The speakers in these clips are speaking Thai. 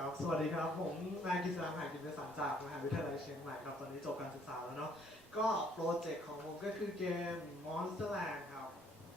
ครับ สวัสดีครับ ผมนายกิษณาหากิจสารจากมหาวิทยาลัยเชียงใหม่ครับ ตอนนี้จบการศึกษาแล้วเนาะ ก็โปรเจกต์ของผมก็คือเกม Monsterland ครับ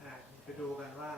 อ่าไปดูกันว่า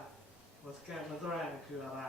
Monsterland Monsterland คืออะไร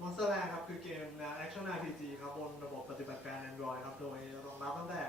Monsterland ครับคือเกมแนว Action RPG ครับบนระบบปฏิบัติการ Android ครับ โดยรองรับตั้งแต่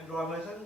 Android เวอร์ชัน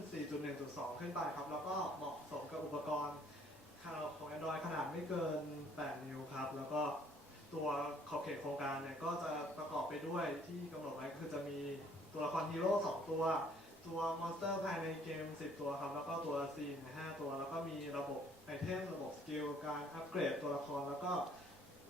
4.1.2 ขึ้นไปครับ แล้วก็เหมาะสมกับอุปกรณ์ของ Android ขนาดไม่เกิน 8 นิ้วครับ แล้วก็ ตัวขอบเขตโครงการเนี่ยก็จะประกอบไปด้วยที่กำหนดไว้ก็คือจะมีตัวละครฮีโร่2ตัว ตัวมอนสเตอร์ภายในเกม 10 ตัวครับ แล้วก็ตัวซีน5ตัว แล้วก็มีระบบไอเทมระบบสกิลการอัปเกรดตัวละครแล้วก็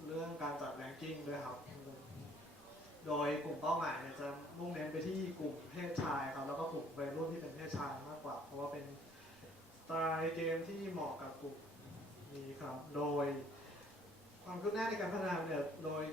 เรื่องการจัดแรงกิ้งด้วยครับ โดยกลุ่มเป้าหมายเนี่ยจะมุ่งเน้นไปที่กลุ่มเพศชายครับ แล้วก็กลุ่มวัยรุ่นที่เป็นเพศชายมากกว่า เพราะว่าเป็นสไตล์เกมที่เหมาะกับกลุ่มนี้ครับ โดย ความคืบหน้าในการพัฒนาเนี่ยโดย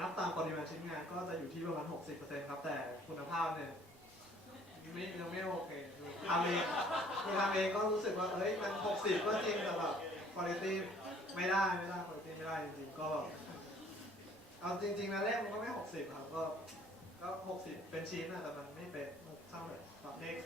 นับตามปริมาณชิ้นงานก็จะอยู่ที่ประมาณ 60%ครับ แต่คุณภาพเนี่ยไม่ยังไม่โอเคคือทำเองคือทำเองก็รู้สึกว่า เอ้ย มัน 60 ก็จริง แต่แบบคุณภาพไม่ได้ ไม่ได้คุณภาพไม่ได้จริงๆ ก็ เอาจริงๆนะเล่มมันก็ไม่ 60 ครับ ก็ ก็ 60 เป็นชิ้นนะแต่มันไม่เป็นช่างแบบปรับ next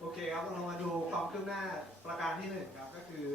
โอเคครับเรามาดูความคืบหน้าประการที่หนึ่งครับ ก็คือ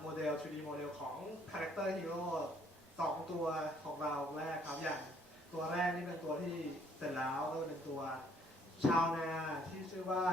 โมเดล 3D โมเดลของคาแรคเตอร์ฮีโร่สองตัวของเราแรกครับอย่างตัวแรกนี่เป็นตัวที่เสร็จแล้วก็เป็นตัวชาวนาที่ชื่อว่า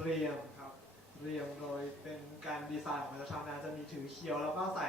เรียมครับเรียมโดยเป็นการดีไซน์ของมาจากชาวนาจะมีถือเคียวแล้วก็ใส่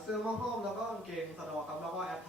เสื้อมอห้อมแล้วก็กางเกงสะดอครับแล้วก็แอป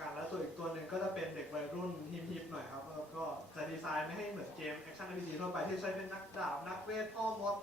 กันแล้วตัวอีกตัวหนึ่งก็จะเป็นเด็กวัยรุ่นฮิปๆหน่อยครับแล้วก็จะดีไซน์ไม่ให้เหมือนเกมแอคชั่น RPG ทั่วไปที่ใช้เป็นนักดาบนักเวทพ่อมด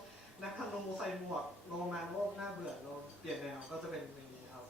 นักธนูใส่หมวกโรมนโลกหน้าเบื่อเราเปลี่ยนแนวก็จะเป็นอย่างนี้ครับ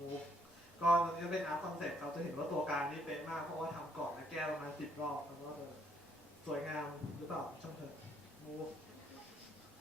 มูฟก็มันจะเป็นอาร์ตคอนเซ็ปต์ครับจะเห็นว่าตัวกางนี่เป็นมากเพราะว่าทำก่อนและแก้ประมาณสิบรอบครับว่าจะสวยงามหรือเปล่าช่างเถอะมูฟ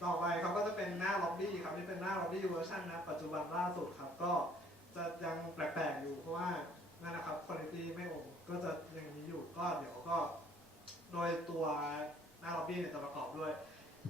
ต่อไปเขาก็จะเป็นหน้าล็อบบี้ครับนี่เป็นหน้าล็อบบี้เวอร์ชันนะปัจจุบันล่าสุดครับก็จะยังแปลกๆอยู่เพราะว่า นั่นนะครับคุณภาพไม่โอก็จะยังนี้อยู่ก็เดี๋ยวก็ โดยตัวหน้าล็อบบี้เนี่ยจะประกอบด้วย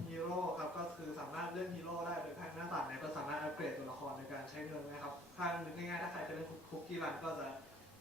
ฮีโร่ครับก็คือสามารถเลื่อกฮีโร่ได้โดยภายหน้าต่างเนี่ยก็สามารถอัปเกรดตัวละครในการใช้เงินนะครับถ้านึกง่ายๆถ้าใครจะเล่นคุกกี้รันก็จะ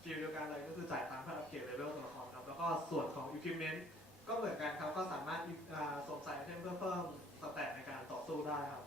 ฟีลเดียวกันเลยก็คือจ่ายตังค์เพื่ออัปเกรดเลเวลตัวละครครับแล้วก็ส่วนของ equipment ก็เหมือนกันครับก็สามารถสวมใส่ไอเทมเพื่อเพิ่มสแตทในการต่อสู้ได้ครับ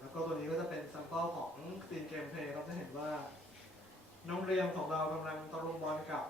แล้วก็ตัวนี้ก็จะเป็น sample ของซีนเกมเพลย์เราจะเห็นว่า น้องเรียมของเรากำลังตะลุมบอลกับ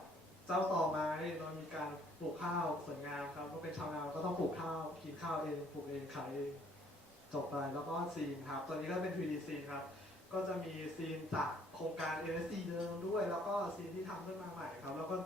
เจ้าต่อไม้เรามีการปลูกข้าวสวยงามครับก็เป็นชาวนาก็ต้องปลูกข้าวกินข้าวเองปลูกเองขายเองจบไปแล้วก็ซีนครับ ตัวนี้ก็เป็น 3D ซีนครับ ก็จะมีซีนจากโครงการ NSC เดิมด้วย แล้วก็ซีนที่ทำขึ้นมาใหม่ครับ แล้วก็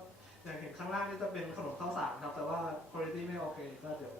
อย่างเห็นข้างล่างนี่จะเป็นขนมข้าวสารครับ แต่ว่าคุณภาพไม่โอเคก็เดี๋ยว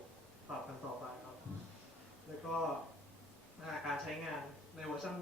ปรับกันต่อไปครับ แล้วก็การใช้งานในเวอร์ชัน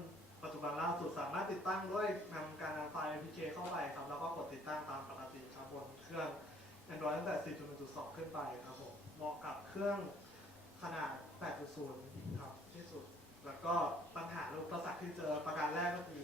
ปัจจุบันล่าสุดสามารถติดตั้งด้วยนำการ PK เข้าไปครับแล้วก็กดติดตั้งตามปกติครับบนเครื่อง Android ตั้งแต่ 4.1.2 ขึ้นไปครับผมเหมาะกับเครื่องขนาด 8.0 ครับที่สุด แล้วก็ปัญหาหรืออุปสรรคที่เจอประการแรกก็คือ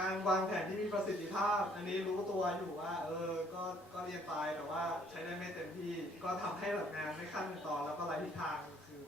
การวางแผนที่มีประสิทธิภาพ อันนี้รู้ตัวอยู่ว่า เออ ก็ ก็เรียนไปแต่ว่าใช้ได้ไม่เต็มที่ ก็ทำให้แบบงานไม่ขั้นเป็นตอนแล้วก็ไร้ทิศทาง คือ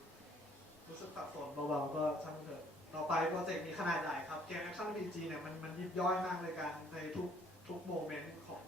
รู้สึกสับสนเบาๆก็ช่างเถอะ ต่อไปโปรเจกต์มีขนาดใหญ่ครับเกมแอคชั่น RPG เนี่ยมันมันยิบย่อยมากเลยกันในทุกทุกโมเมนต์ของ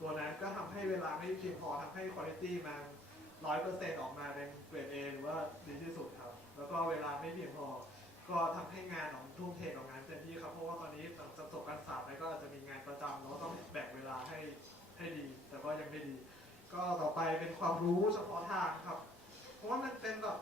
ตัวนั้นก็ทำให้เวลาไม่เพียงพอทำให้คุณภาพมันร้อยเปอร์เซ็นต์ออกมาเป็นเกรด A หรือว่าดีที่สุดครับ แล้วก็เวลาไม่เพียงพอ ก็ทำให้งานของทุ่มเทออกงานเต็มที่ครับ เพราะว่าตอนนี้จากจบการศึกษาไปก็อาจจะมีงานประจำแล้วต้องแบ่งเวลาให้ให้ดี แต่ก็ยังไม่ดี ก็ต่อไปเป็นความรู้เฉพาะทางครับ เพราะว่ามันเป็นแบบ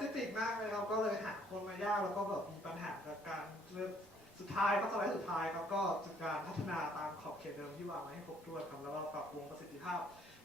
ซิฟิกมากเลยครับ ก็เลยหาคนมายากแล้วก็แบบมีปัญหากับการเลือกสุดท้ายก็สไลด์สุดท้ายครับก็จากการพัฒนาตามขอบเขตเดิมที่วางไว้ให้ครบถ้วนครับแล้วก็ปรับปรุงประสิทธิภาพ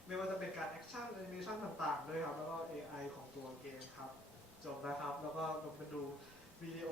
ไม่ว่าจะเป็นการแอคชั่นแอนิเมชันต่างๆด้วยครับแล้วก็ AI ของตัวเกมครับจบแล้วครับ แล้วก็ลงไปดูวิดีโอ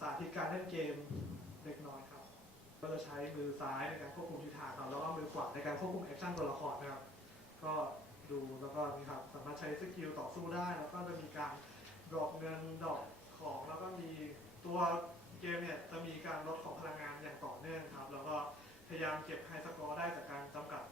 สาธิตการเล่นเกมเล็กน้อยครับก็จะใช้มือซ้ายในการควบคุมทิศทางครับแล้วก็มือขวาในการควบคุมแอคชั่นตัวละครนะครับ ก็ดูแล้วก็นี่ครับสามารถใช้สกิลต่อสู้ได้แล้วก็จะมีการ ดอปเงินดอปของแล้วก็มีตัวเกมเนี่ยจะมีการลดของพลังงานอย่างต่อเนื่องครับ แล้วก็พยายามเก็บไฮสกอร์ได้จากการจำกัด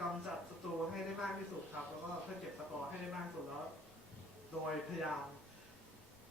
กำจัดศัตรูให้ได้มากที่สุดครับ แล้วก็เพื่อเก็บสกอร์ให้ได้มากที่สุดแล้ว โดยพยายาม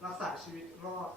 รักษาชีวิตรอด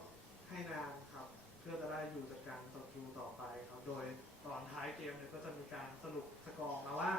ให้นานครับ เพื่อจะได้อยู่จากการศัตรูต่อไปครับ โดยตอนท้ายเกมเนี่ยก็จะมีการสรุปสกอร์มาว่า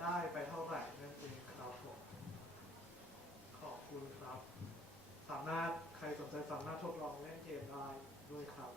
ได้ไปเท่าไหร่นั่นเองครับผมขอบคุณครับ สามารถใครสนใจสามารถทดลองเล่นเกมได้ด้วยครับ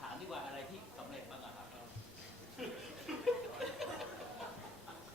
ถามดีกว่าอะไรที่สำเร็จบ้างอะครับ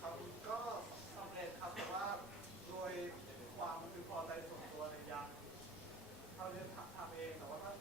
ครับก็สำเร็จครับแต่ว่าโดยความคือพอใจส่วนตัวในยยังเท่าที่ทำทำเองแต่ว่าถ้า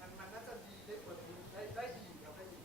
มันมันน่าจะดีได้กว่านี้ได้ได้ดีครับได้ดี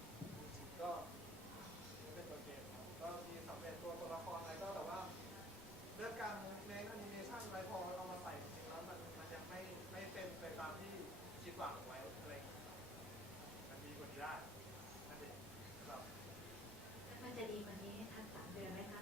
ก็นี่เป็นตัวเกมครับก็มีสำเร็จตัวตัวละครอะไรก็แต่ว่า เรื่องการเน้นแอนิเมชันอะไรพอเอามาใส่จริงๆแล้วมันมันยังไม่ไม่เป็นไปตามที่คิดหวังไว้อะไรอย่างเงี้ยครับมันดีกว่านี้ได้นั่นเองครับ มันจะดีกว่านี้ให้ทักสามเดือนไหมคะ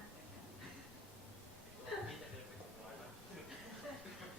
ที่จะเดินไปถึงร้อยวัน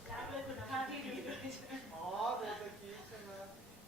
แล้วด้วยคุณภาพที่ดีด้วยใช่ไหม อ๋อตัวสกีใช่ไหม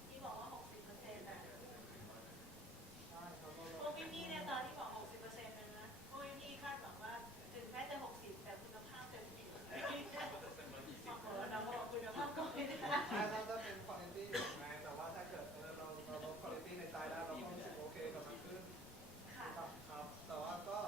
ที่บอกว่า 60เปอร์เซ็นต์นะ ใช่ครับ พวกพี่ๆเนี่ยตอนที่บอก 60เปอร์เซ็นต์นะนะพวกพี่ๆคาดหวังว่าถึงแม้จะ 60 แต่คุณภาพเต็มที่โอ้โหน้องบอกคุณภาพก็ไม่ได้ ถ้าถ้าถ้าเป็นคุณภาพไงแต่ว่าถ้าเกิดเออเราเราลดคุณภาพในใจได้เราก็รู้สึกโอเคกับมันขึ้น ค่ะ ครับครับ แต่ว่าก็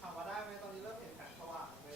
ถามว่าได้ไหมตอนนี้เริ่มเห็นแสงสว่างใน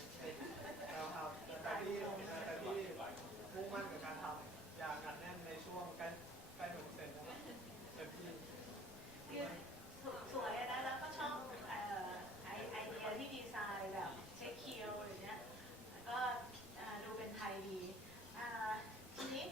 แล้วครับแต่ที่แต่ที่มุ่งมั่นกับการทำอย่างหนักแน่นในช่วงใกล้ใกล้หนึ่งเซนนะครับเต็มที่ คือสวยอะนะแล้วก็ชอบเอ่อไอไอเดียที่ดีไซน์แบบเช็คคิวอะไรเงี้ยแล้วก็เอ่อดูเป็นไทยดีอ่าทีนี้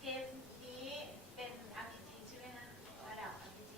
เกมนี้เป็น RPG ใช่ไหมคะระดับ RPG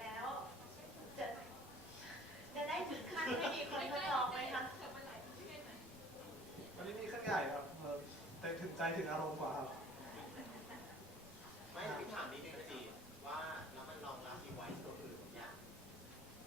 แล้วจะจะได้ถึงขั้นไม่มีคนทดลองไหมคะ วันนี้มีเครื่องใหญ่ครับเออแต่ ถึงใจถึงอารมณ์กว่าครับ ไม่พี่ถามนิดนึงสิว่าแล้วมันรองรับดีไวซ์ตัวอื่นหรือยัง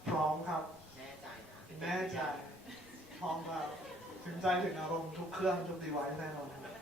พร้อมครับ แน่ใจนะแน่ใจ พร้อมครับถึงใจถึงอารมณ์ทุกเครื่องทุกดีไวซ์แน่นอนครับ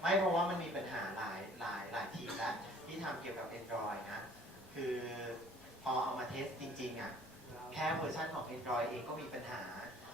ไม่เพราะว่ามันมีปัญหาหลายหลายหลายทีมแล้วที่ทำเกี่ยวกับ Android นะ คือพอเอามาเทสจริง ๆ อะ แค่เวอร์ชันของ Android เองก็มีปัญหา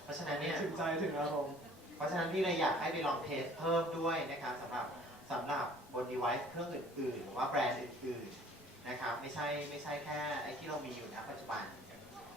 เพราะฉะนั้นเนี่ยถึงใจถึงอารมณ์ เพราะฉะนั้นพี่เลยอยากให้ไปลองเทสเพิ่มด้วยนะครับสำหรับสำหรับบน device เครื่องอื่นๆ หรือว่าแบรนด์อื่นๆนะครับไม่ใช่ไม่ใช่แค่ไอ้ที่เรามีอยู่ณปัจจุบัน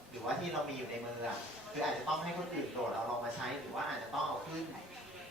หรือว่าที่เรามีอยู่ในมืออะคืออาจจะต้องให้คนอื่นโหลดเอาลองมาใช้ หรือว่าอาจจะต้องเอาขึ้น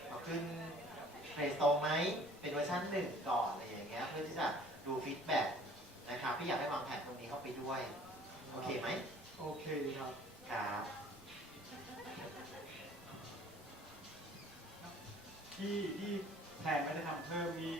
เอาขึ้น Play Store ไหมเป็นเวอร์ชันหนึ่งก่อนอะไรอย่างเงี้ยเพื่อที่จะดูฟีดแบ็กนะครับพี่อยากให้วางแผนตรงนี้เข้าไปด้วย โอเคไหมโอเคครับครับ ที่ที่แทนว่าจะทำเพิ่มนี่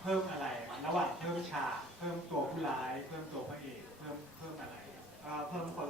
เพิ่มอะไรระหว่างเพิ่มฉากเพิ่มตัวผู้ร้าย เพิ่มตัวพระเอกเพิ่มเพิ่มอะไรอ่าเพิ่มคุณภาพ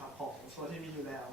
ครับของตัวที่มีอยู่แล้ว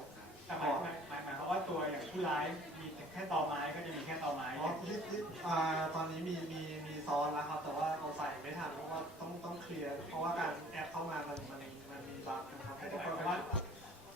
แต่หมายหมายหมายหมายความว่าตัวอย่างผู้ร้ายมีแค่ตอไม้ก็จะมีแค่ตอไม้อ๋อที่ที่อ่าตอนนี้มีมีมีซ้อนแล้วครับ แต่ว่าเราใส่ไม่ทันเพราะว่าต้องต้องเคลียร์เพราะว่าการแอดเข้ามามันมันมันมีบั๊กนะครับแต่ให้หทุกมายคนความว่า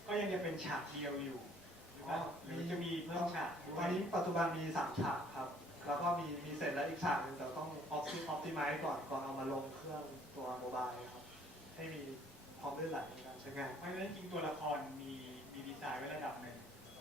ก็ยังจะเป็นฉากเดียวอยู่ หรือว่าหรือจะมีเพิ่มฉากด้ตวอนยนี้ปัจจุบันมีสามฉากครับ แล้วก็มีมีเสร็จแล้วอีกฉากหนึ่งแต่ต้องออฟติออฟติไมซ์ก่อนก่อนเอามาลงเครื่องตัวโมบายครับให้มีความลื่นไหลในการใช้งานเพราะฉะนั้นจริงตัวละครมีมีดีไซน์ไว้ระดับหนึ่ง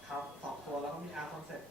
ครับสองตัวแล้วก็มีอาร์คอนเซ็ปต์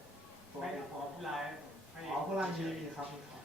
ตัวไม่เดียวพอผู้ร้ายพระเออ๋อกพวกเรามีมีครับมีครับ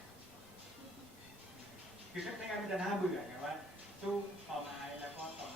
คือถ้าไม่งั้นมันจะน่าเบื่อไงว่าสู้ต่อไม้แล้วก็ต่อ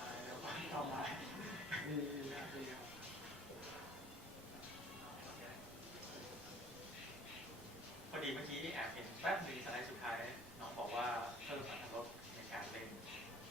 เมื่อกี้แอบเห็นแป๊บหนึ่งสไลด์สุดท้ายน้องบอกว่าเพิ่มอรรถรสในการเล่น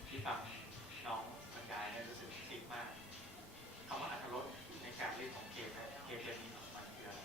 ที่ฟังน้องบรรยายเนี่ยรู้สึกคลิกมากคำว่าอรรถรสในการเล่นของเกมเนี่ยเกมเกมนี้มันคืออะไร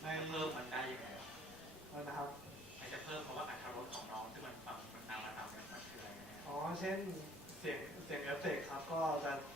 ในจะเพิ่มมันได้ยังไงนะครับมันจะเพิ่มคำว่าอรรถรสของน้องซึ่งมันฟังมันนามมาตามเนี่ยมันคืออะไรกันแน่อ๋อเช่นเสียงเสียงเอฟเฟกต์ครับก็จะแอ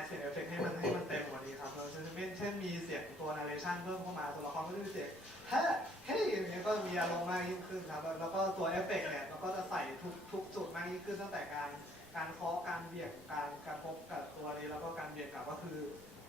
ดเสียงเอฟเฟกให้มันให้มันเต็มกว่านี้ครับเราจะเช่นเช่นมีเสียงตัวนาเรชันเพิ่มเข้ามาตัวละครก็จะมีเสียงเฮ้เฮ้ยอย่างเงี้ยก็มีอารมณ์มากยิ่งขึ้นครับแล้วก็ตัวเอฟเฟกเนี่ยเราก็จะใส่ทุกทุกจุดมากยิ่งขึ้นตั้งแต่การการเคาะการเบี่ยงการการพบกับตัวนี้แล้วก็การเบี่ยงกลับก็คือ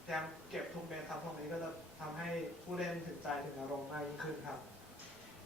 พยายามเก็บทุกเมนครับตรงนี้ก็จะทำให้ผู้เล่นถึงใจถึงอารมณ์มากยิ่งขึ้นครับ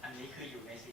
อันนี้คืออยู่ใน